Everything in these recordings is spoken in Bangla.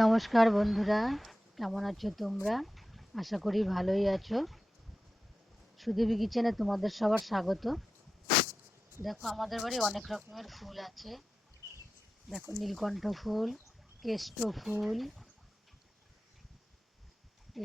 নমস্কার বন্ধুরা, কেমন আছো তোমরা? আশা করি ভালোই আছো। সুদেবী কিচেনে তোমাদের সবার স্বাগত। দেখো, আমাদের বাড়ি অনেক রকমের ফুল আছে। দেখো, নীলকণ্ঠ ফুল, কেষ্ট ফুল।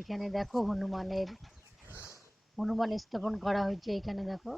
এখানে দেখো, হনুমানের, হনুমান স্থাপন করা হয়েছে এখানে, দেখো।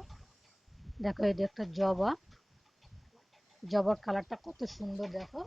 দেখো, এটা একটা জবা। জবার কালারটা কত সুন্দর, দেখো।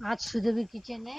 আজ সুদেবী কিচেনে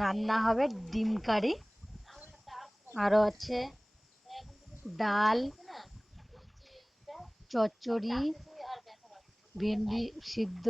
রান্না হবে ডিম কারি। আরও আছে ডাল, চচ্চড়ি, ভেন্ডি সিদ্ধ,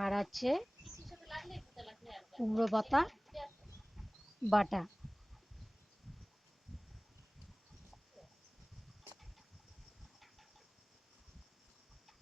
আর আছে কুমড়ো পাতা, বাটা।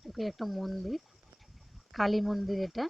ওকে একটা মন্দির কালী মন্দির এটা।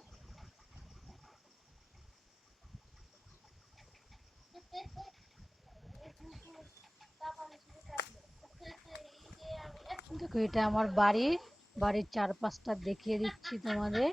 দেখো এটা আমার বাড়ি। বাড়ির চারপাশটা দেখিয়ে দিচ্ছি তোমাদের।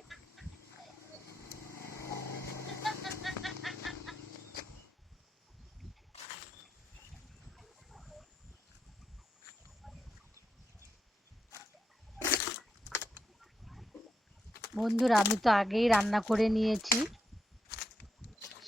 বন্ধুরা আমি তো আগেই রান্না করে নিয়েছি।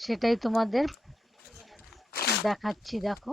সেটাই তোমাদের দেখাচ্ছি দেখো।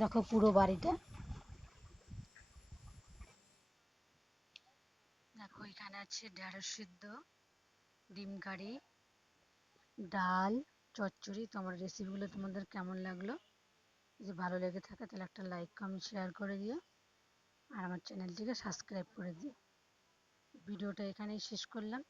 দেখো পুরো বাড়িটা। দেখো এখানে আছে ঢেঁড়স সিদ্ধ, ডিম কারি, ডাল, চচ্চড়ি। তোমার রেসিপিগুলো তোমাদের কেমন লাগল? যদি ভালো লেগে থাকে তাহলে একটা লাইক কমেন্ট শেয়ার করে দিও। আর আমার চ্যানেলটিকে সাবস্ক্রাইব করে দিও। ভিডিওটা এখানেই শেষ করলাম।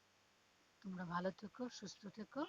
তোমরা ভালো থেকো, সুস্থ থেকো।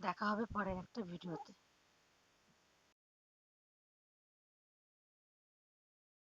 দেখা হবে পরের একটা ভিডিওতে।